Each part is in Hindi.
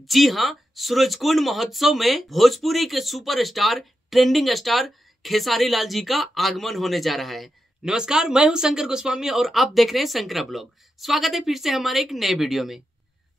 जी हाँ सूरजकुंड महोत्सव में भोजपुरी के superstar, trending star Khesari Lal ji का आगमन होने जा रहा है। नमस्कार, मैं हूँ शंकर गोस्वामी और आप देख रहे हैं शंकर ब्लॉग। स्वागत है फिर से हमारे एक नए वीडियो में।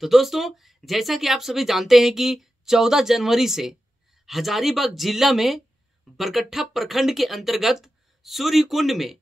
तो दोस्तों, जैसा कि आप सभी जानते हैं कि 14 जनवरी से हजारीबाग जिला में बरकट्ठा प्रखंड के अंतर्गत सूर्य कुंड में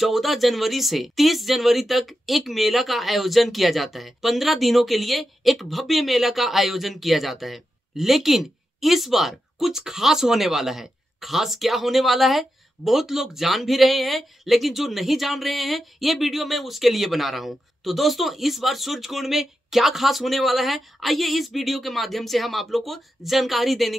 14 जनवरी से 30 जनवरी तक एक मेला का आयोजन किया जाता है। 15 दिनों के लिए एक भव्य मेला का आयोजन किया जाता है। लेकिन इस बार कुछ खास होने वाला है। खास क्या होने वाला है? बहुत लोग जान भी रहे हैं, लेकिन जो नहीं जान रहे हैं, ये वीडियो मैं उसके लिए बना रहा हूँ। तो दोस्तों, इस बार सूर्य कुंड में क्या खास होने वाला है? आइए इस वीडियो के माध्यम से हम आप लोग को जानकारी देने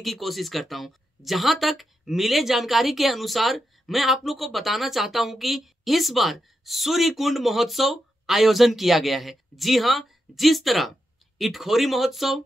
की कोशिश करता हूँ। जहाँ तक मिले जानकारी के अनुसार मैं आप लोग को बताना चाहता हूँ कि इस बार सूर्य कुंड महोत्सव आयोजन किया गया है। जी हाँ जिस तरह इटखोरी महोत्सव,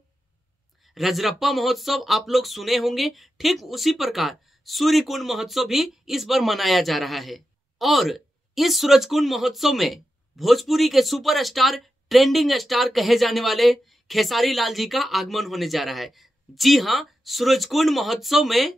रजरप्पा महोत्सव आप लोग सुने होंगे, ठीक उसी प्रकार सूर्य कुंड महोत्सव भी इस बार मनाया जा रहा है। और इस सूरज कुंड महोत्सव में भोजपुरी के सुपरस्टार, ट्रेंडिंग स्टार कहे जाने वाले खेसारी लाल जी का आगमन होने जा रहा है। जी हाँ सूरजकुंड महोत्सव में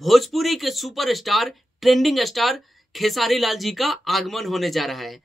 भोजपुरी के superstar, trending star Khesari Lal ji का आगमन होने जा रहा है।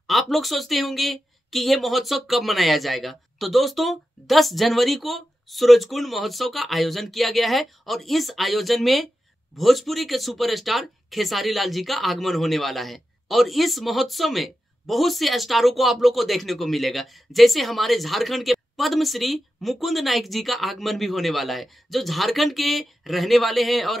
आप लोग सोचते होंगे कि यह महोत्सव कब मनाया जाएगा। तो दोस्तों 10 जनवरी को सूरजकुंड महोत्सव का आयोजन किया गया है और इस आयोजन में भोजपुरी के सुपरस्टार खेसारी लाल जी का आगमन होने वाला है। और इस महोत्सव में बहुत से स्टारों को आप लोग को देखने को मिलेगा। जैसे हमारे झारखंड के पद्मश्री मुकुंद नाइक जी का आगमन भी होने वाला है, जो झारखंड के रहने वाले हैं और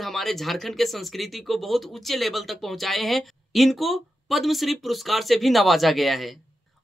हमारे झारखंड के संस्कृति को बहुत ऊँचे लेवल तक पहुँचाए हैं, इनको पद्मश्री पुरस्कार से भी नवाजा गया है।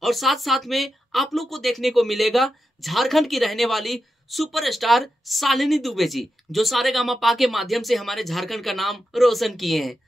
और साथ साथ में आप लोग को देखने को मिलेगा झारखंड की रहने वाली सुपरस्टार शालिनी दुबे जी, जो सारे गामा पा के माध्यम से हमारे झारखंड का नाम रोशन किए हैं।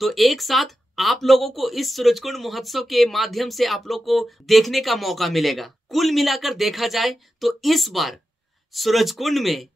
तो एक साथ आप लोगों को इस सूरजकुंड महोत्सव के माध्यम से आप लोग को देखने का मौका मिलेगा। कुल मिलाकर देखा जाए तो इस बार सूरजकुंड में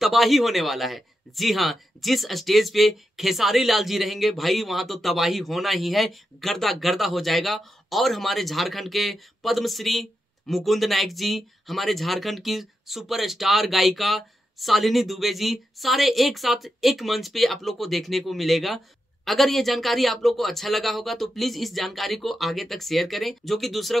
तबाही होने वाला है। जी हाँ जिस स्टेज पे खेसारी लाल जी रहेंगे, भाई वहाँ तो तबाही होना ही है, गर्दा गर्दा हो जाएगा। और हमारे झारखंड के पद्मश्री मुकुंद नायक जी, हमारे झारखंड की सुपरस्टार गायिका शालिनी दुबे जी, सारे एक साथ एक मंच पे आप लोग को देखने को मिलेगा। अगर ये जानकारी आप लोग को अच्छा लगा होगा तो प्लीज़ इस जानकारी को आगे तक शेयर करें, जो कि दूसरा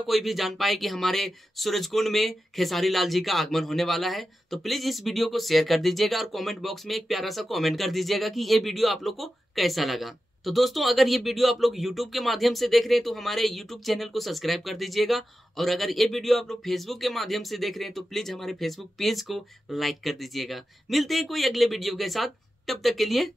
कोई भी जान पाए कि हमारे सूरजकुंड में खेसारी लाल जी का आगमन होने वाला है। तो प्लीज़ इस वीडियो को शेयर कर दीजिएगा और कमेंट बॉक्स में एक प्यारा सा कमेंट कर दीजिएगा कि ये वीडियो आप लोग को कैसा लगा। तो दोस्तों, अगर ये वीडियो आप लोग YouTube के माध्यम से देख रहे हैं तो हमारे YouTube चैनल को सब्सक्राइब कर दीजिएगा। और अगर ये वीडियो आप लोग Facebook के माध्यम से देख रहे हैं तो प्लीज़ हमारे Facebook पेज को लाइक कर दीजिएगा। मिलते हैं कोई अगले वीडियो के साथ। तब तक के लिए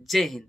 जय हिंद।